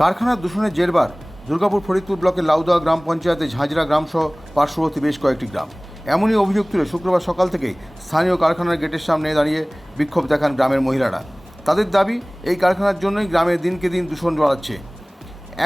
কারখানার দূষণের জেরবার, দুর্গাপুর ফরিদপুর ব্লকের লাউদা গ্রাম পঞ্চায়েতে ঝাঁঝরা গ্রামসহ পার্শ্ববর্তী বেশ কয়েকটি গ্রাম। এমনই অভিযোগ তুলে শুক্রবার সকাল থেকেই স্থানীয় কারখানার গেটের সামনে দাঁড়িয়ে বিক্ষোভ দেখান গ্রামের মহিলারা। তাদের দাবি, এই কারখানার জন্যই গ্রামে দিনকে দিন দূষণ বাড়াচ্ছে।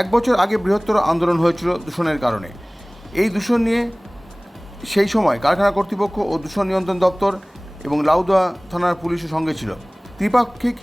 এক বছর আগে বৃহত্তর আন্দোলন হয়েছিল দূষণের কারণে। এই দূষণ নিয়ে সেই সময় কারখানা কর্তৃপক্ষ ও দূষণ নিয়ন্ত্রণ দপ্তর এবং লাউদা থানার পুলিশের সঙ্গে ছিল। ত্রিপাক্ষিক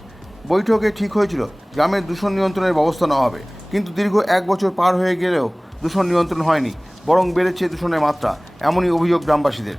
বৈঠকে ঠিক হয়েছিল গ্রামের দূষণ নিয়ন্ত্রণের ব্যবস্থা নেওয়া হবে। কিন্তু দীর্ঘ এক বছর পার হয়ে গেলেও দূষণ নিয়ন্ত্রণ হয়নি, বরং বেড়েছে দূষণের মাত্রা, এমনই অভিযোগ গ্রামবাসীদের।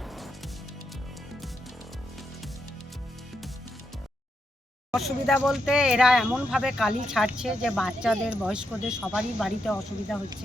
অসুবিধা বলতে এরা এমনভাবে কালি ছাড়ছে যে বাচ্চাদের, বয়স্কদের সবারই বাড়িতে অসুবিধা হচ্ছে।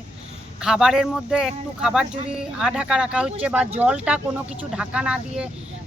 খাবারের মধ্যে একটু খাবার যদি আ ঢাকা রাখা হচ্ছে বা জলটা কোনো কিছু ঢাকা না দিয়ে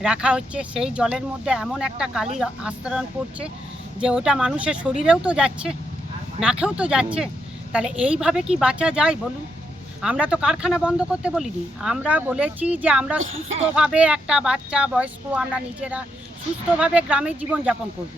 রাখা হচ্ছে, সেই জলের মধ্যে এমন একটা কালির আস্তরণ পড়ছে যে ওটা মানুষের শরীরেও তো যাচ্ছে, নাকেও তো যাচ্ছে। তাহলে এইভাবে কি বাঁচা যায় বলুন? আমরা তো কারখানা বন্ধ করতে বলিনি। আমরা বলেছি যে আমরা সুস্থভাবে একটা বাচ্চা বয়স্ক আমরা নিজেরা সুস্থভাবে গ্রামের জীবনযাপন করব।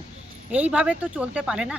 এইভাবে তো চলতে পারে না।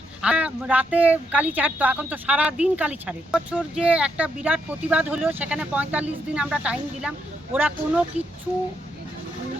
রাতে কালি ছাড়তো, এখন তো সারা দিন কালি ছাড়ে। বছর যে একটা বিরাট প্রতিবাদ হলেও সেখানে পঁয়তাল্লিশ দিন আমরা টাইম দিলাম। ওরা কোনো কিছু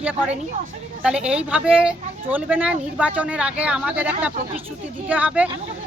ইয়ে করেনি। তাহলে এইভাবে চলবে না। নির্বাচনের আগে আমাদের একটা প্রতিশ্রুতি দিতে হবে।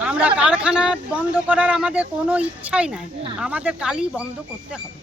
আমরা কারখানা বন্ধ করার আমাদের কোনো ইচ্ছাই নাই। আমাদের কালি বন্ধ করতে হবে।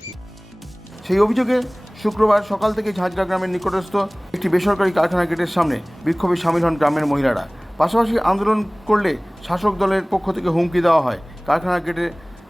সেই অভিযোগে শুক্রবার সকাল থেকে ঝাঁঝরা গ্রামের নিকটস্থ একটি বেসরকারি কারখানা গেটের সামনে বিক্ষোভে সামিল হন গ্রামের মহিলারা। পাশাপাশি আন্দোলন করলে শাসক দলের পক্ষ থেকে হুমকি দেওয়া হয়। কারখানা গেটে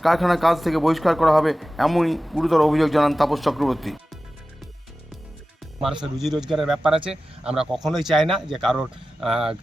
কারখানা কাজ থেকে বহিষ্কার করা হবে এমনই গুরুতর অভিযোগ জানান তাপস চক্রবর্তী। মানুষের রুজি রোজগারের ব্যাপার আছে, আমরা কখনোই চাই না যে কারোর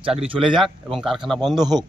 চাকরি চলে যাক এবং কারখানা বন্ধ হোক।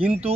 কিন্তু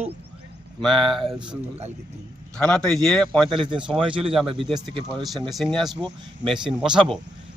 থানাতে গিয়ে পঁয়তাল্লিশ দিন সময় ছিল যে আমরা বিদেশ থেকে পলিউশন মেশিন নিয়ে আসব, মেশিন বসাবো।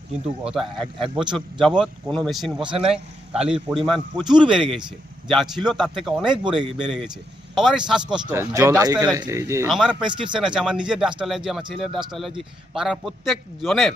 কিন্তু গত এক এক বছর যাবৎ কোনো মেশিন বসে নাই, কালির পরিমাণ প্রচুর বেড়ে গেছে। যা ছিল তার থেকে অনেক বেড়ে বেড়ে গেছে। সবারই শ্বাসকষ্ট। ডাস্ট অ্যালার্জি আমার প্রেসক্রিপশন আছে আমার নিজের ডাস্ট অ্যালার্জি আমার ছেলের ডাস্ট অ্যালার্জি পাড়ার প্রত্যেক জনের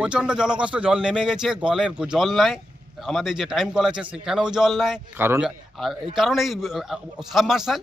প্রচণ্ড জলকষ্ট জল নেমে গেছে গলের জল নাই আমাদের যে টাইম কল আছে সেখানেও জল নাই। কারণ আর এই কারণেই সাবমার্সাল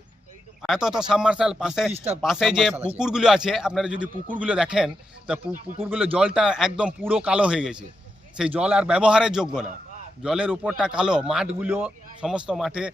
এত এত সাবমার্সাল পাশে পাশে যে পুকুরগুলো আছে আপনারা যদি পুকুরগুলো দেখেন তা পুকুরগুলো জলটা একদম পুরো কালো হয়ে গেছে। সেই জল আর ব্যবহারের যোগ্য না। জলের উপরটা কালো মাঠগুলো সমস্ত মাঠে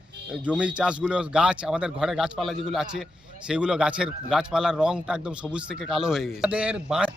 জমি চাষগুলো, গাছ, আমাদের ঘরে গাছপালা যেগুলো আছে, সেগুলো গাছের গাছপালার রংটা একদম সবুজ থেকে কালো হয়ে গেছে। আমাদের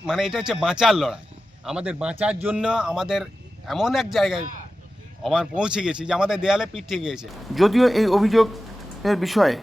মানে এটা হচ্ছে বাঁচার লড়াই। আমাদের বাঁচার জন্য আমাদের এমন এক জায়গায় আমার পৌঁছে গেছি যে আমাদের দেয়ালে পিঠ গেছে। যদিও এই অভিযোগের বিষয়ে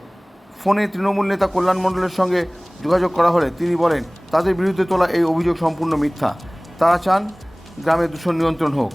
ফোনে তৃণমূল নেতা কল্যাণ মণ্ডলের সঙ্গে যোগাযোগ করা হলে তিনি বলেন, তাদের বিরুদ্ধে তোলা এই অভিযোগ সম্পূর্ণ মিথ্যা। তারা চান গ্রামে দূষণ নিয়ন্ত্রণ হোক।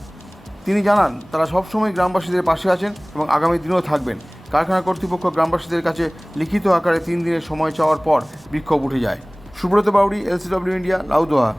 তিনি জানান, তারা সবসময় গ্রামবাসীদের পাশে আছেন এবং আগামী দিনেও থাকবেন। কারখানা কর্তৃপক্ষ গ্রামবাসীদের কাছে লিখিত আকারে তিন দিনের সময় চাওয়ার পর বিক্ষোভ উঠে যায়। সুব্রত বাউরি এলসিডব্লিউ ইন্ডিয়া লাউদোহা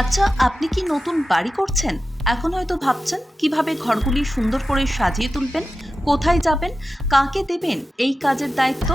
আচ্ছা আপনি কি নতুন বাড়ি করছেন? এখন হয়তো ভাবছেন, কীভাবে ঘরগুলি সুন্দর করে সাজিয়ে তুলবেন, কোথায় যাবেন, কাকে দেবেন, এই কাজের দায়িত্ব?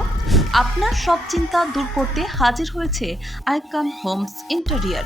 আপনার সব চিন্তা দূর করতে হাজির হয়েছে icon homes interior.